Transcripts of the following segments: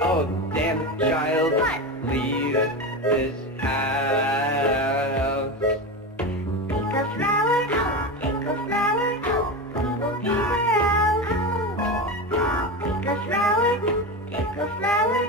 Oh, damn child. What? Leave this house. Pick a flower, pick a flower, Bumble bees are out. Pick a flower, pick a flower,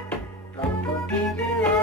Bumble bees are out.